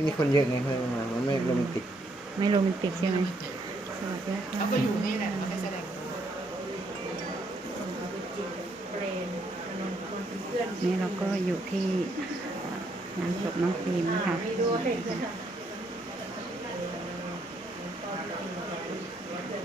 ที่นี่คนเยอะไงเพื่อนมามันไม่โรแมนติกไม่โรแมนติกใช่ไหมสวัสดีแล้วก็อยู่นี่แหละมันก็แสดงนี่เราก็อยู่ที่งานศพน้องฟิล์มนะคะน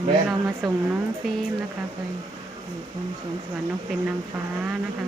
นี้เรามาส่งน้องฟิล์มนะคะไปอยู่บนสวงสวรรค์น้องเป็นนางฟ้านะคะ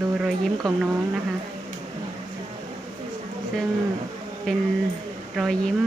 ดูรอยยิ้มของน้องนะคะ ซึ่งเป็นรอยยิ้ม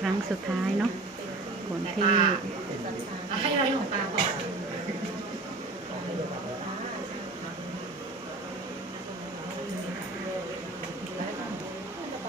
ครั้งสุดท้ายเนาะก่อนที่ให้อะไรของตาก่อน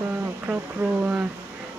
ก็ครอบครัว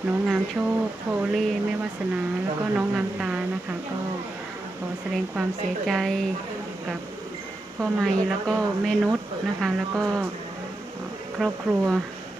น้องงามโชคโพล่แม่วาสนา แล้วก็น้องงามตานะคะ ก็ขอแสดงความเสียใจกับพ่อไม่แล้วก็แม่นุชนะคะ แล้วก็ครอบครัว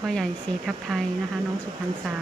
พ่อใหญ่ศรีทับไทยนะคะ น้องสุพรรณษา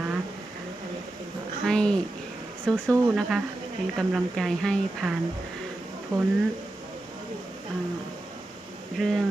ให้สู้ๆนะคะ เป็นกำลังใจให้ผ่านพ้นเรื่อง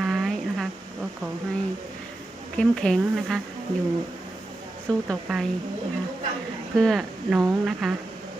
ร้ายๆนะคะ ก็ขอให้เข้มแข็งนะคะ อยู่สู้ต่อไปนะคะ เพื่อน้องนะคะ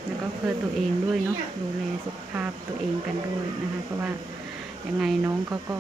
แล้วก็เพื่อตัวเองด้วยเนาะดูแลสุขภาพตัวเองกันด้วยนะคะ เพราะว่ายังไงน้องเขาก็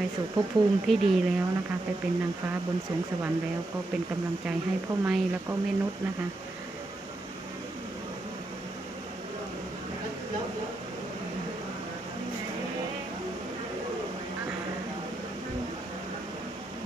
ไปสู่ภพภูมิที่ดีแล้วนะคะ ไปเป็นนางฟ้าบนสวงสวรรค์แล้ว ก็เป็นกำลังใจให้พ่อไม้แล้วก็แม่นุษย์นะคะ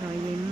รอยยิ้ม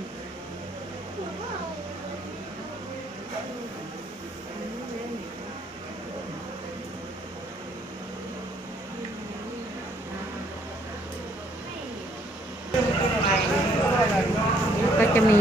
ก็จะมี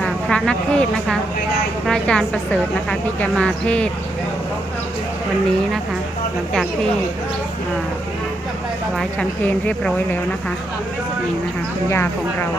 อ่าพระ นะคะ พระอาจารย์ประเสริฐนะคะที่จะมาเทศวันนี้นะคะ หลังจากที่ถวายชันเพลเรียบร้อยแล้วนะคะนี่นะคะคุณยาของเราม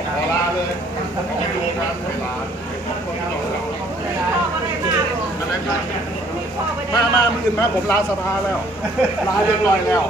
ามามือ อื่นมาผมลาสภาแล้ว ลาเรียบร้อยแล้ว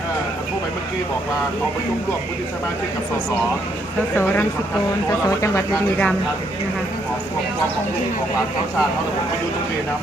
เออผู้ไปเมื่อกี้บอกว่าเขาประชุมร่วมวุฒิสมาชิกกับสสสสรังสิโกนสสจังหวัดบุรีรัมย์นะคะ ของของของของของหลานเขาชาติเขาแต่ผมมาอยู่ตรงนี้นะ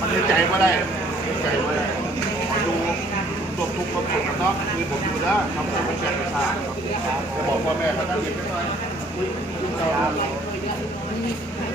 มันในใจว่าได้ในใจว่าได้มาดูตัวทุกข์ความสุขกันเนาะคือผมอยู่ได้ทำให้เป็นแชร์ประชาติครับจะบอกว่าแม่เขาตั้งใจไม่น้อยคุณเจ้า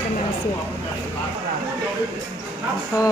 จะมาเสียบ พ่อ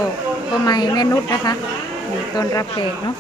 พ่อไม่แม่นุชนะคะอยู่ต้นรับแขกเนาะ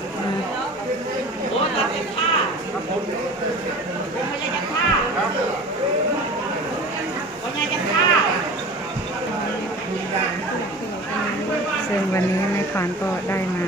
ซึ่งวันนี้แม่ขวานก็ได้มา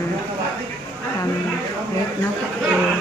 ทำเล็กเนาะเอง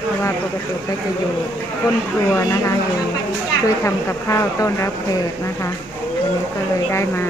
เพราะว่าปกติก็จะอยู่ก้นครัวนะคะอยู่ ช่วยทำกับข้าวต้อนรับแขกนะคะวันนี้ก็เลยได้มา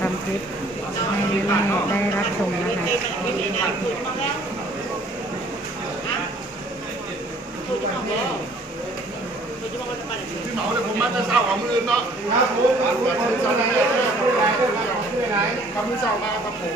ทำคลิปให้แม่ๆได้รับชมนะคะพี่เหมาเนี่ยผมมาจะเศร้าของมืออื่นเนาะครับผมวันนี้เศร้าได้ครับมือเศร้ามาครับผม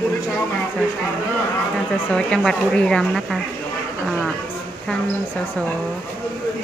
ผู้ที่เช้ามาผู้ที่เช้าเนาะท่านสสจังหวัดบุรีรัมย์นะคะอ่าท่าน สส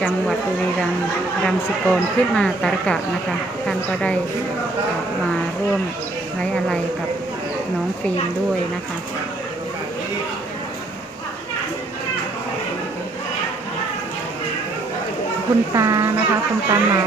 จังหวัดบุรีรัมย์รังสิโกนขึ้นมาตารกะนะคะท่านก็ได้มาร่วมไว้อะไรกับน้องฟิล์มด้วยนะคะคุณตานะคะ คุณตาเมา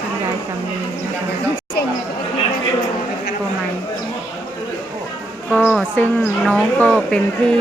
คุณยายสามีนะคะก็ไม่ก็ซึ่งน้องก็เป็นที่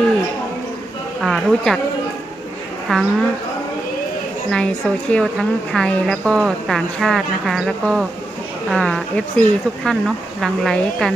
รู้จัก ทั้งในโซเชียลทั้งไทยแล้วก็ต่างชาตินะคะ แล้วก็เอฟซีทุกท่านเนาะหลั่งไหลกัน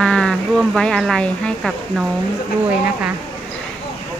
มาร่วมไว้อะไรให้กับน้องด้วยนะคะ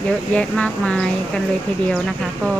เยอะแยะมากมายกันเลยทีเดียวนะคะก็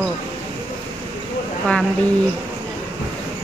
ความดี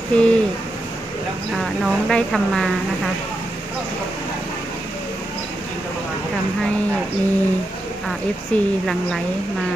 ที่น้องได้ทำมานะคะทำให้มี เอฟซีหลังไหลมา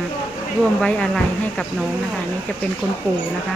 ร่วมไว้อะไรให้กับน้องนะคะ นี่จะเป็นคุณปู่นะคะ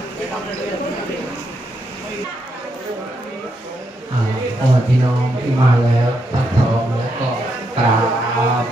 อ่าพ่อแม่พี่น้องที่มาแล้วทักทองแล้วก็กราบ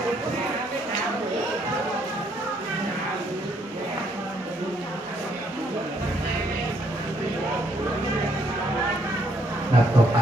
และต่อไป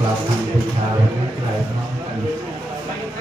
เราทำบูชาวันนี้เราพร้อมกัน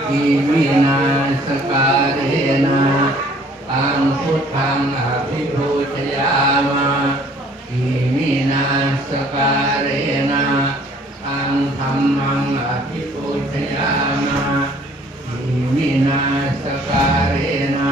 อิมินาสการเรนะตังพุทธังอภิปูชยามาอิมินาสการเรนะตังธรรมังอภิปูชยามาอิมินาสการเรนะ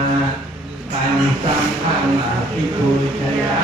ตังสังฆังอภิปูชยา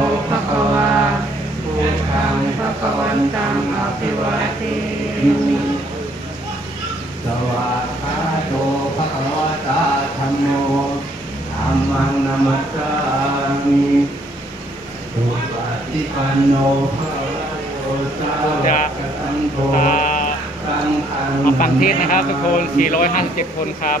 457 คนครับ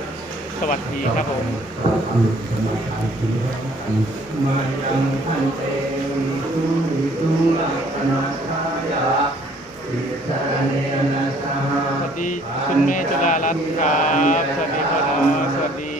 สวัสดีครับผมมายังพันเตสุริสุลักษณะทายาติสาเนนะสหสวัสดีคุณแม่จุฬารัตน์ครับ สวัสดีพ่อน้องสวัสดี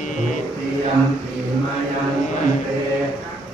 เตียมปีมายังพันเต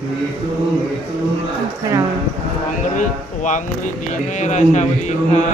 วิสุริสุลักษเราณะวังฤวังฤดีแม่ราชาวดีค่ะ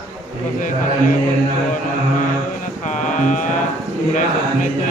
ทายาขอแสดงความยินดีกับคุณพ่อน้องด้วยนะครับดูแลสุขไม่ใจ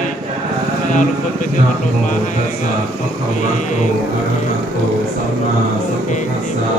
เวลาลุงพลไปซื้อพัดลมมาให้ตัสสะภะคะวะโตอะระหะโตสัมมาสัมพุทธัสสะ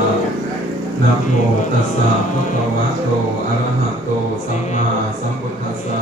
นะโมตัสสะภะคะวะโตอะระหะโตสัมมาสัมพุทธัสสะ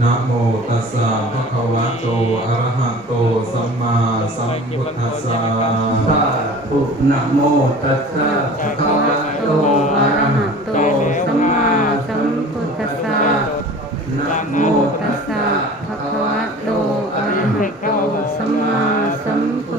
นนะโมตัสสะภะคะวะโตอะระหะโตสัมมาสัมพุทธัสสะสาธุนะโมตัสสะภะคะวะโต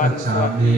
สรณังคัจฉามิ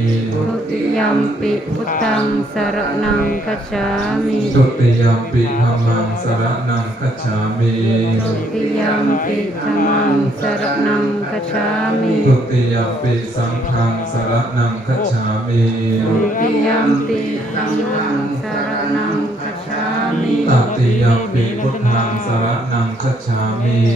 ทุติยัมปิพุทธังสารนังคัจฉามิทุติยมปีธรรมังสรณังคัจฉามิทุติยัมปิธัมมังสารนังคัจฉามิทุติยมปีสังฆังสรณังคัจฉามิทุติยัมปิธัมมังสารนังคัจฉามิตติยมปีพุทธังสรณังคัจฉามิ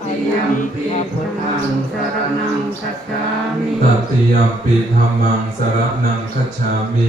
ติ ยัมปิพุทธังสารนังคัจฉามิตติยมปีธรรมังสรณังคัจฉามิ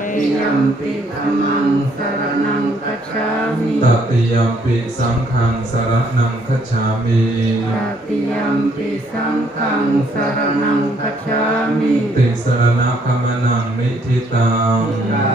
ติยัมปิธัมมังสารนังคัจฉามิตติยมปีสังฆังสรณังคัจฉามิตติยัมปิสังฆังสารนังคัจฉามิติสรณะคัมนังนิทิตังกา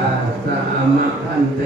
สามะพันเต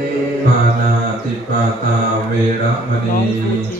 ปานาติปาตาเวระมณี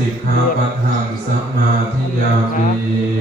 สิกขาปัทังสมาธิยามี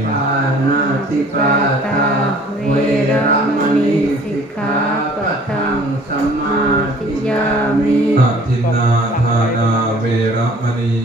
ปานาติปาตาเวระมณีสิกขาปะทังสมมาธิยามิอทินนาทานาเวระมณี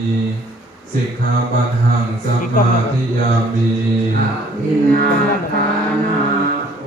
สิกขาปัทังสมาธิยามีอาทินนาทานา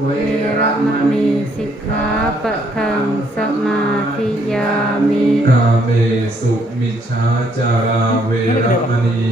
เวระมณีสิกขาปะทังสมาธิยามิกาเมสุมิชฌาจาราเวระมณี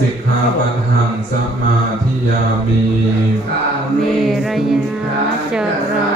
สิกขาปัทังสมาธิยามีกาเมเมรรยยนานาจาจารารา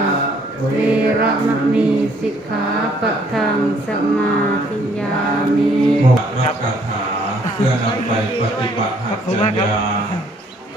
เวระมณีสิกขาปะทังสมาธิยามิโมกมักกถาเพื่อนำไปปฏิบัติหัตถยา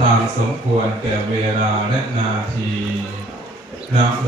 ตามสมควรแก่เวลาและนาทีนะโม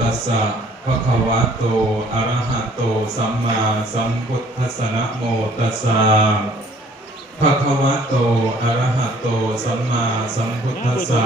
ตัสสะภะคะวะโต อะระหะโต สัมมาสัมพุทธัสสะนะโมตัสสะภะคะวะโต อะระหะโต สัมมาสัมพุทธัสสะ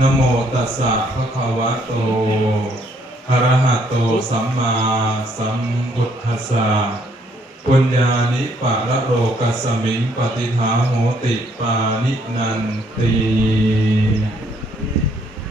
นะโมตัสสะภะคะวะโต อะระหะโต สัมมาสัมพุทธัสสะ ปุญญานิปะระโรกัสมิงปฏิทาโหติปานินันตี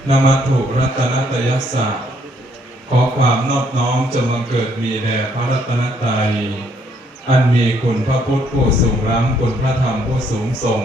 นมัถุรัตนตยัสสะความนอบน้อมจงบังเกิดมีแด่พระรัตนตรัย อันมีคุณพระพุทธผู้สูงล้ำคุณพระธรรมผู้สูงส่ง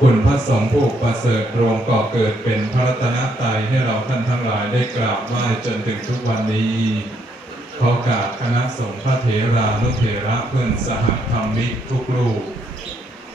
คุณพระสงฆ์ผู้ประเสริฐรวมก่อเกิดเป็นพระรัตนตรัยให้เราท่านทั้งหลายได้กราบไหว้จนถึงทุกวันนี้ ขอกราบคณะสงฆ์พระเถรานุเถระเพื่อนสหธรรมิกทุกรูป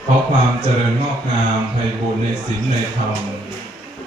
ขอความเจริญงอกงามไพบูรณ์ในศีลในธรรม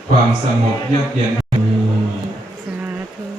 ความสงบเยือกเย็นสาธุ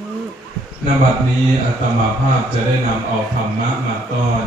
นบัดนี้อาตมาภาพจะได้นำเอาธรรมะมาต้อน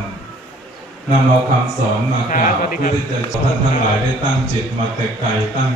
นำเอาคำสอนมากล่าวเพื่อที่จะท่านทั้งหลายได้ตั้งจิตมาแต่ไกลตั้ง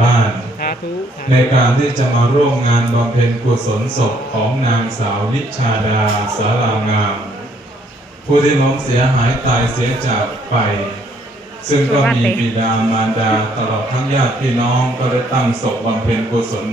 บ้านสา ธุในการที่จะมาร่วมงานบำเพ็ญกุศลศพของนางสาวนิชาดาสารางาม ผู้ที่ล้มเสียหายตายเสียจากไป ซึ่งก็มีบิดามารดาตลอดทั้งญาติพี่น้องก็ได้ตั้งศพบำเพ็ญกุศล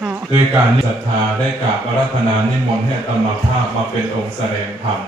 เหาะด้วยการศรัทธาได้กราบอาราธนานิมนต์ให้อาตมาภาพมาเป็นองค์แสดงธรรม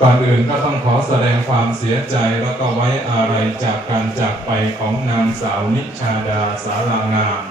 ก่อนอื่นก็ต้องขอแสดงความเสียใจแล้วก็ไว้อาลัยจากการจากไปของนางสาวนิชาดาสารางาม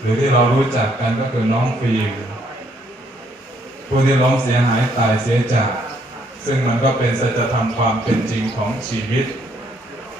หรือที่เรารู้จักกันก็คือน้องฟิล์มผู้ที่ล้มเสียหายตายเสียจาก ซึ่งมันก็เป็นสัจธรรมความเป็นจริงของชีวิต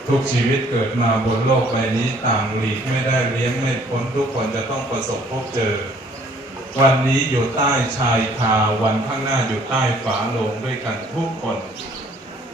ทุกชีวิตเกิดมาบนโลกใบนี้ต่างหลีกไม่ได้เลี้ยงไม่พ้นทุกคนจะต้องประสบพบเจอ วันนี้อยู่ใต้ชายคาวันข้างหน้าอยู่ใต้ฝาโลงด้วยกันทุกคน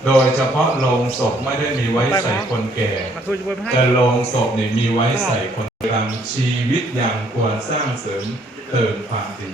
โดยเฉพาะโลงศพไม่ได้มีไว้ใส่คนแก่มาคุยบนให้แต่โลงศพนี่มีไว้ใส่คนกำลังชีวิตอย่างควรสร้างเสริมเติมความดี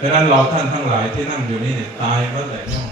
ดังนั้นเราท่านทั้งหลายที่นั่งอยู่นี่เนี่ยตายเมื่อไหร่เนาะ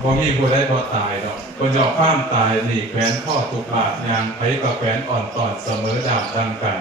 พอมีผู้ได้พอตายดอกคนจะเอาข้ามตายหลีกแขวนข้อตุกบาทยางไปกับแขวนอ่อนตอนเสมอดาบดังกัน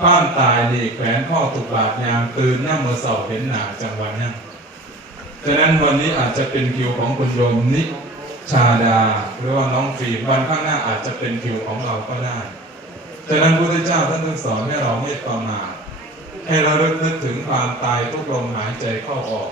ข้ามตายหลีกแขวนข้อตุกบาทยางตื่นหน้ามือเสาเห็นหนาจังหวะนั้นฉะนั้นวันนี้อาจจะเป็นคิวของคุณโยมนิชาดา หรือว่าน้องฟีวันข้างหน้าอาจจะเป็นคิวของเราก็ได้ ฉะนั้นพระพุทธเจ้าท่านจึงสอนให้เราไม่ประมาทให้เราลึกนึกถึงความตายทุกลมหายใจเข้าออก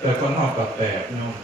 แต่คนหอบกับแตกโน่น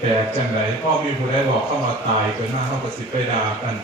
แตกจังไรพ่อมีผู้ใดบอกเข้ามาตายเกินหน้าเข้ากับสิบไปดากัน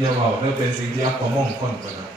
อย่าบอกเนื่อเป็นสิ่งที่อัปมงคลกันนะ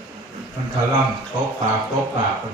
มันคาล่ำโต๊ะปากโต๊ะปากกัน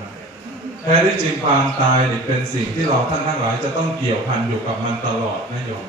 แท้ที่จริงความตายนี่เป็นสิ่งที่เราท่านทั้งหลายจะต้องเกี่ยวพันอยู่กับมันตลอดนะโยม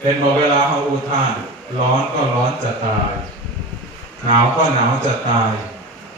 เป็นบอกเวลาเอาอุทาน ร้อนก็ร้อนจะตาย หนาวก็หนาวจะตาย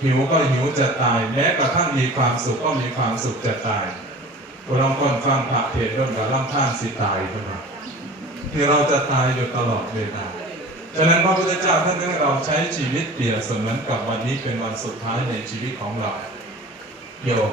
หิวก็หิวจะตาย แม้กระทั่งมีความสุขก็มีความสุขจะตายเราลองคนฟังพระเทศน์เรื่องกับล่ำท่านสิตายขึ้นมาคือเราจะตายอยู่ตลอดเวลา ฉะนั้นพระพุทธเจ้าท่านให้เราใช้ชีวิตเปรียบเสมือนกับวันนี้เป็นวันสุดท้ายในชีวิตของเราโยม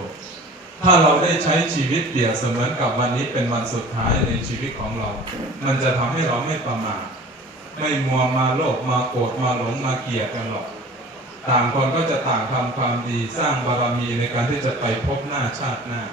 ถ้าเราได้ใช้ชีวิตเปรียบเสมือนกับวันนี้เป็นวันสุดท้ายในชีวิตของเรา มันจะทำให้เราไม่ประมาทไม่มัวมาโลภมาโกรธมาหลงมาเกลียดกันหรอก ต่างคนก็จะต่างทำความดีสร้างบารมีในการที่จะไปพบหน้าชาติหน้า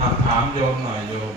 อาถามโยมหน่อยโยม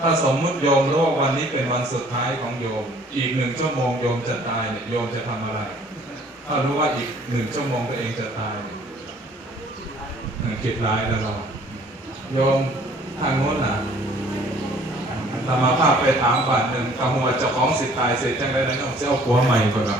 ถ้าสมมุติโยมรู้ว่าวันนี้เป็นวันสุดท้ายของโยม อีกหนึ่งชั่วโมงโยมจะตายเนี่ยโยมจะทำอะไร ถ้ารู้ว่าอีกหนึ่งชั่วโมงตัวเองจะตายเนี่ยเออคิดร้ายแล้วเราโยมทางโน้นน่ะธรรมาภาพไปถามบาทหนึ่งคำว่าเจ้าของสิทธิ์ตายเสร็จจังได้แล้วเนาะเจ้าผัวใหม่ก่อนละ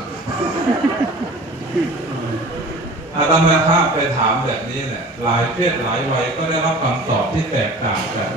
อาตมาภาพไปถามแบบนี้แหละหลายเพศหลายวัยก็ได้รับคำตอบที่แตกต่างกัน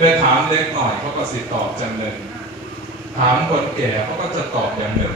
ไปถามเล็กหน่อยเขาก็สิตอบจังหนึ่ง ถามคนแก่เขาก็จะตอบอย่างหนึ่ง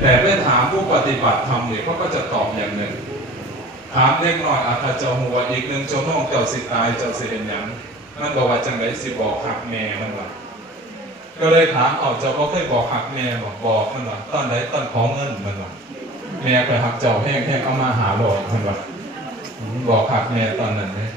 แต่ไปถามผู้ปฏิบัติธรรมเนี่ยเขาก็จะตอบอย่างหนึ่ง ถามเล็กหน่อยอาจจะหัวอีกหนึ่งชั่วโมงเจ้าสิตายเจ้าสิเห็นหยังมันบอกว่าจังไรสิบอกหักแม่มันว่าก็เลยถามเอาเจ้าก็เคยบอกหักแม่บอกบอกมันว่าตอนไหนตอนขอเงินมันว่าแม่ไปหักเจ้าแห้งแห้งเอามาหาหลอกมันว่าบอกหักแม่ตอนนั้นเนี่ย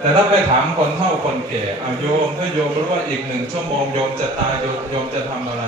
แต่ถ้าไปถามคนเฒ่าคนแก่เอาโยมถ้าโยมรู้ว่าอีกหนึ่งชั่วโมงโยมจะตายโยมจะทำอะไร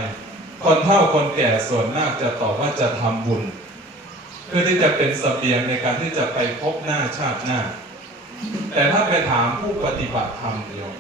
คนเฒ่าคนแก่ส่วนมากจะตอบว่าจะทำบุญเพื่อที่จะเป็นเสบียงในการที่จะไปพบหน้าชาติหน้า แต่ถ้าไปถามผู้ปฏิบัติธรรมโยม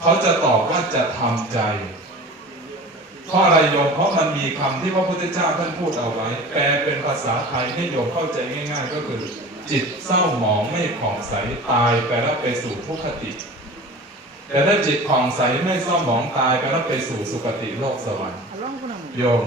เขาจะตอบว่าจะทำใจเพราะอะไรโยมเพราะมันมีคำที่พระพุทธเจ้าท่านพูดเอาไว้ แปลเป็นภาษาไทยให้โยมเข้าใจง่าย ๆ ก็คือ จิตเศร้าหมองไม่ผ่องใสตายไปแล้วไปสู่ทุกขติ แต่ถ้าจิตผ่องใสไม่เศร้าหมองตายไปแล้วไปสู่สุคติโลกสวรรค์โยม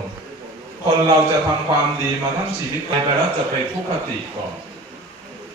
คนเราจะทำความดีมาทั้งชีวิตไปแล้วจะไปทุกขติก่อน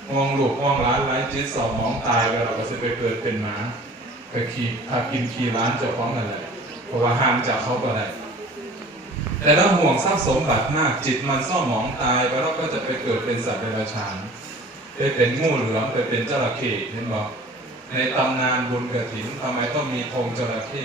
พห่วงลูกห่วงร้านไร้จิตสองมองตายไปเราก็จะไปเกิดเป็นหมาก็ขี่พากินขี่ร้านเจ้าของนั่นแหละเพราะว่าห่างจากเขาก็ได้แต่ถ้าห่วงทรัพย์สมบัติมากจิตมันเศร้าหมองตายไปแล้วก็จะไปเกิดเป็นสัตว์เดรัจฉาน ไปเป็นงูเหลือมไปเป็นจระเข้เห็นบอกในตำนานบุญกระถินทำไมต้องมีธงจระเข้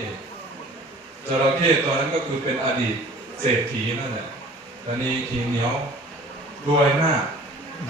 จระเข้ตัวนั้นก็คือเป็นอดีตเศรษฐีนั่นแหละตอนนี้ขีเหนียวรวยมาก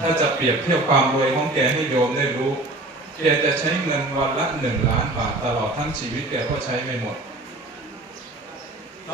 ถ้าจะเปรียบเทียบความรวยของแกให้โยมได้รู้แกจะใช้เงินวันละหนึ่งล้านบาทตลอดทั้งชีวิตแกก็ใช้ไม่หมด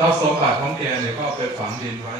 ทรัพย์สมบัติของแกเนี่ยก็ไปฝังดินไว้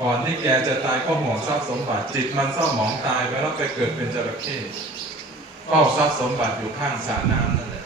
ก่อนที่แกจะตายก็ห่วงทรัพย์สมบัติจิตมันเศร้าหมองตายไปแล้วไปเกิดเป็นจระเข้เฝ้าทรัพย์สมบัติอยู่ข้างสระน้ำนั่นแหละ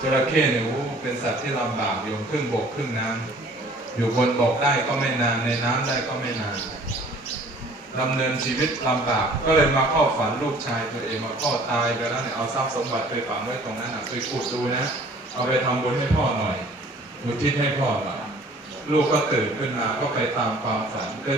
จระเข้เนี่ยโอ้เป็นสัตว์ที่ลำบากอยู่ครึ่งบกครึ่งน้ำอยู่บนบกได้ก็ไม่นานในน้ำได้ก็ไม่นานดำเนินชีวิตลำบากก็เลยมาเข้าฝันลูกชายตัวเองมาพ่อตายไปแล้วเนี่ยเอาทรัพย์สมบัติไปฝังไว้ตรงนั้นอะไปขุดดูนะ เอาไปทำบุญให้พ่อหน่อยอุทิศให้พ่อหน่อย ลูกก็ตื่นขึ้นมาก็ไปตามความฝันก็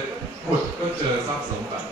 ขุดก็เจอทรัพย์สมบัติ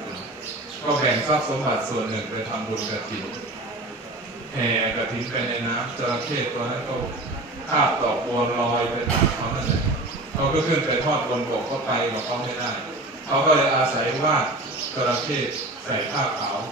ก็แบ่งทรัพย์สมบัติส่วนหนึ่งไปทำบุญกระถิ่นแห่กระถิ่นไปในน้ำจระเข้ตัวนั้นก็คาบดอกบัวลอยไปตามเขานั่นแหละเขาก็ขึ้นไปทอดบนบกก็ไปกับเขาไม่ได้ เขาก็เลยอาศัยว่าดจระเข้ใส่ผ้าขาว